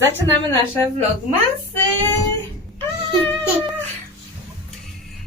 Zaczynamy nasze vlogmasy!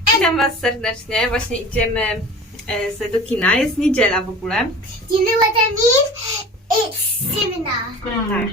Witam Was serdecznie. Właśnie idziemy e, z do kina. Jest niedziela w ogóle. Do you know what that means? It's cinema. Tak. And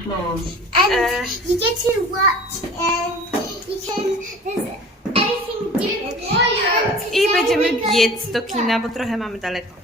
Uh, you get to watch and you can, there's everything different. And I today będziemy we're going biec to do kina, bo trochę mamy daleko.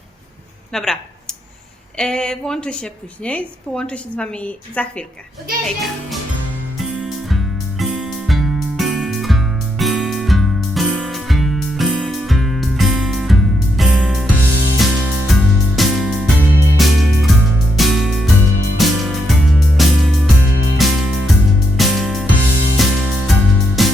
Dobra. E, włączę się później. Połączę się z Wami za chwilkę. Hejka.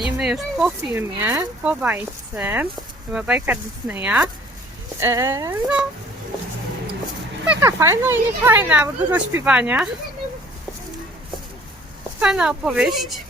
Kochani, my już po filmie, po bajce, chyba bajka Disneya. E, no, taka fajna i niefajna, bo dużo śpiewania. Fajna opowieść.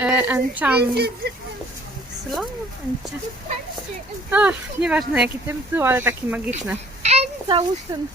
E, Enchant... Slow? Enchant... Ach, nieważne jaki tytuł, ale taki magiczny. And Załóż ten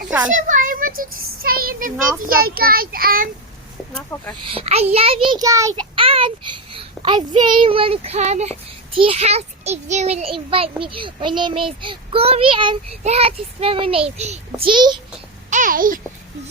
this szal. No, video, No. I love you guys, and I really want to come to your house if you will invite me. My name is Gory, and they how to spell my name: G A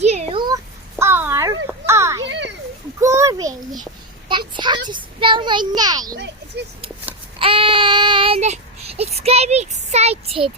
U R I. Gory. That's how to spell my name. And it's going to be excited.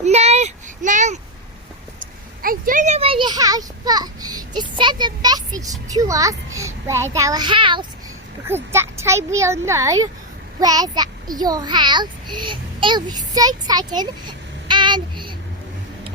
No, now I don't know where your house, but just send a message to us where's our house because that time we'll know where's your house. It'll be so exciting and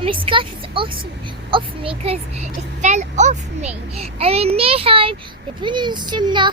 Miss Scott is awesome off me because it fell off me. And we're near home, we're putting in some now,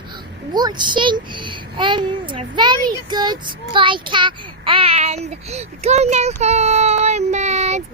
watching um, a very good spiker and we're going now home and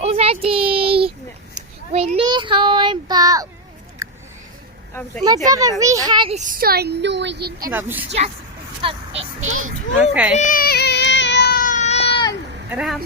already near home but Dobrze, my idziemy brother dalej, tak? Rehan is so annoying and Dobrze. he's just at me. Okej. Rehan!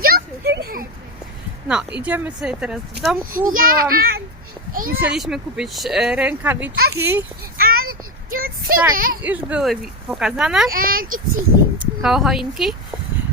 No, idziemy sobie teraz do domku. Yeah, and, musieliśmy kupić e, rękawiczki. and do you see Tak, it? już były wi- pokazane And it's a unicorn. koło choinki.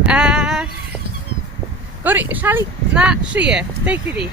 E, Gori, szalik na szyję w tej chwili.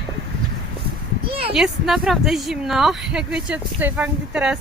Jest naprawdę zimno. Jak wiecie, tutaj w Anglii teraz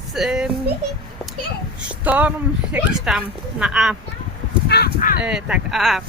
ym, sztorm jakiś tam na A. E, tak, A.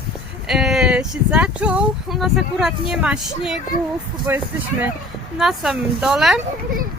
E, się zaczął. U nas akurat nie ma śniegów, bo jesteśmy na samym dole,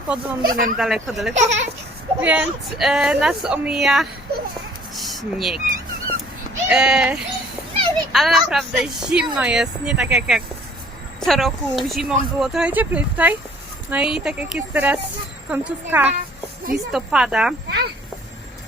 pod Londynem daleko, daleko, więc e, nas omija śnieg. Ale naprawdę zimno jest, nie tak jak, jak co roku zimą było trochę cieplej tutaj. No i tak jak jest teraz końcówka listopada,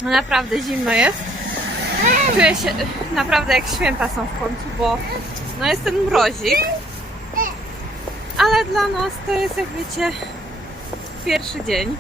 no naprawdę zimno jest. Czuję się naprawdę jak święta są w końcu, bo no jest ten mrozik. Ale dla nas to jest jak wiecie pierwszy dzień.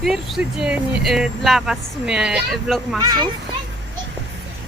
Pierwszy dzień y, dla Was w sumie vlogmasów.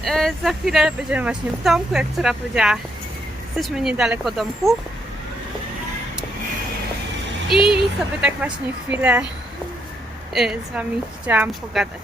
E, Za chwilę będziemy właśnie w domku, jak Cora powiedziała, jesteśmy niedaleko domku. I sobie tak właśnie chwilę y, z Wami chciałam pogadać.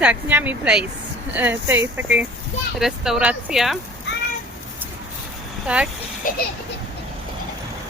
Tak, Niami Place. E, To jest taka restauracja. Tak,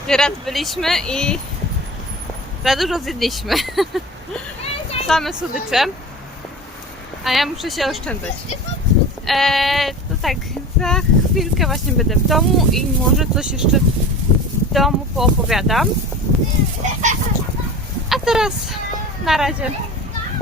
gdzie raz byliśmy i za dużo zjedliśmy. Same słodycze. A ja muszę się oszczędzać. E, tak, za chwilkę właśnie będę w domu i może coś jeszcze w domu poopowiadam. A teraz na razie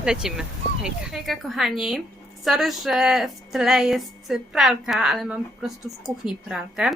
lecimy. Hejka. Hejka kochani. Sorry, że w tle jest pralka, ale mam po prostu w kuchni pralkę.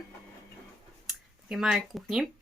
Takie małe kuchni.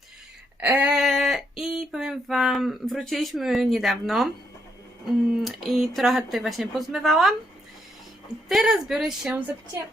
E, I powiem Wam, wróciliśmy niedawno mm, i trochę tutaj właśnie pozmywałam. I teraz biorę się za picie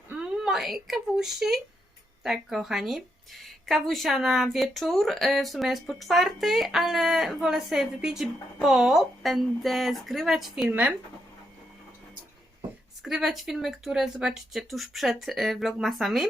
mojej kawusi. Tak, kochani. Kawusia na wieczór, e, w sumie jest po czwartej, ale wolę sobie wypić, bo będę zgrywać filmy. Zgrywać filmy, które zobaczycie tuż przed e, vlogmasami.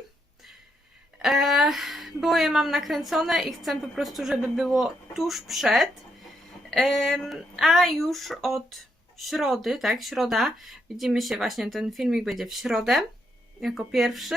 E, bo je mam nakręcone i chcę po prostu, żeby było tuż przed. A już od środy, tak, środa, widzimy się właśnie, ten filmik będzie w środę, jako pierwszy.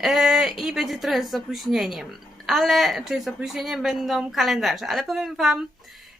E, I będzie trochę z opóźnieniem, ale, czyli z opóźnieniem będą kalendarze, ale powiem Wam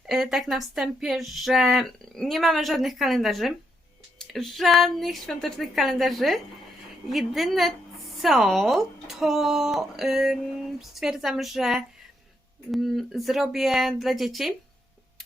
e, tak na wstępie, że nie mamy żadnych kalendarzy, żadnych świątecznych kalendarzy. Jedyne co, to stwierdzam, że zrobię dla dzieci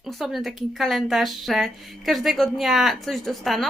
osobny taki kalendarz, że każdego dnia coś dostaną,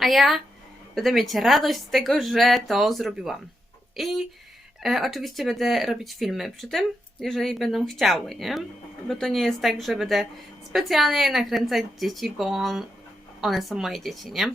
a ja będę mieć radość z tego, że to zrobiłam. I e, oczywiście będę robić filmy przy tym, jeżeli będą chciały, nie? Bo to nie jest tak, że będę specjalnie nakręcać dzieci, bo one są moje dzieci, nie?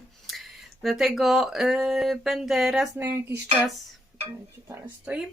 Dlatego y, będę raz na jakiś czas. Oj, Gdzie talerz stoi?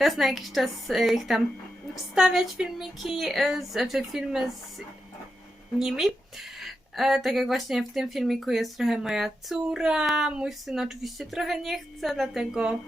Raz na jakiś czas y, ich tam wstawiać filmiki, y, znaczy filmy z nimi. E, tak jak właśnie w tym filmiku jest trochę moja córa, mój syn oczywiście trochę nie chce, dlatego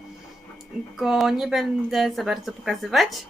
go nie będę za bardzo pokazywać.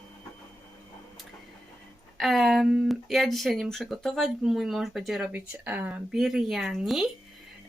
Ja dzisiaj nie muszę gotować, bo mój mąż będzie robić e, biryani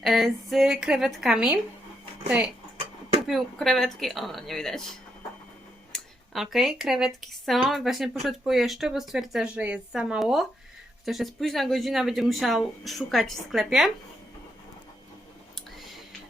e, z krewetkami. Tutaj kupił krewetki, o nie widać. Okej, krewetki są. Właśnie poszedł po jeszcze, bo stwierdza, że jest za mało. Chociaż jest późna godzina, będzie musiał szukać w sklepie.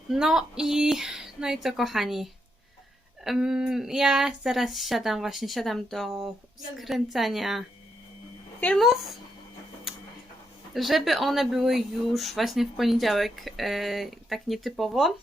No i, no i co kochani. Ja zaraz siadam, właśnie siadam do skręcania filmów, żeby one były już właśnie w poniedziałek e, tak nietypowo,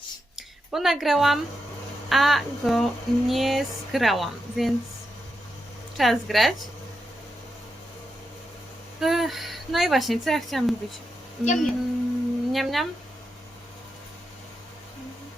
bo nagrałam, a go nie skrałam, więc trzeba zgrać. Ech, No i właśnie, co ja chciałam mówić? Niam, niam. Mm, niam, niam?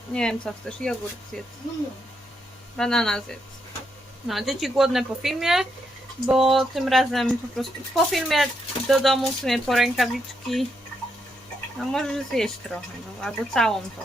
Nie wiem, co chcesz. Jogurt zjedz. No, no. Banana zjedz. No, dzieci głodne po filmie, bo tym razem po prostu po filmie do domu w sumie po rękawiczki. No możesz zjeść trochę, no, albo całą tą.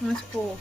No jest pół.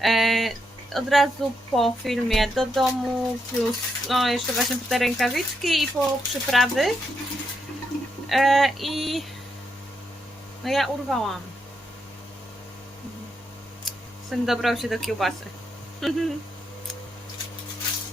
E, od razu po filmie do domu, plus no jeszcze właśnie po te rękawiczki i po przyprawy. E, I no ja urwałam. Syn dobrał się do kiełbasy.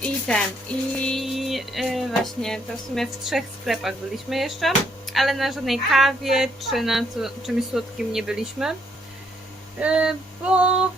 I ten, i yy, właśnie to w sumie w trzech sklepach byliśmy jeszcze, ale na żadnej kawie czy na co, czymś słodkim nie byliśmy, yy, bo,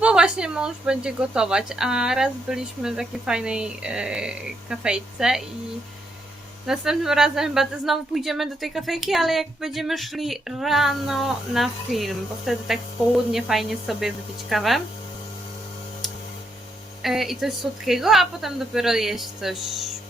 bo właśnie mąż będzie gotować, a raz byliśmy w takiej fajnej yy, kafejce i następnym razem chyba znowu pójdziemy do tej kafejki, ale jak będziemy szli rano na film, bo wtedy tak w południe fajnie sobie wypić kawę e, i coś słodkiego, a potem dopiero jeść coś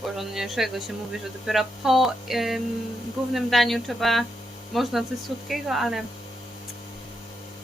porządniejszego. Się mówi, że dopiero po ym, głównym daniu trzeba, można coś słodkiego, ale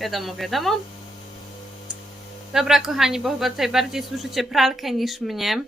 wiadomo, wiadomo. Dobra, kochani, bo chyba tutaj bardziej słyszycie pralkę niż mnie.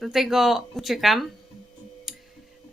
Dlatego uciekam.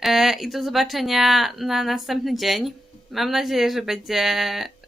E, I do zobaczenia na następny dzień. Mam nadzieję, że będzie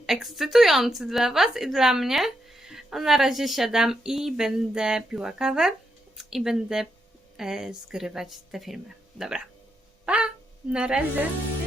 ekscytujący dla Was i dla mnie. A na razie siadam i będę piła kawę i będę e, zgrywać te filmy. Dobra. Pa! Na razie!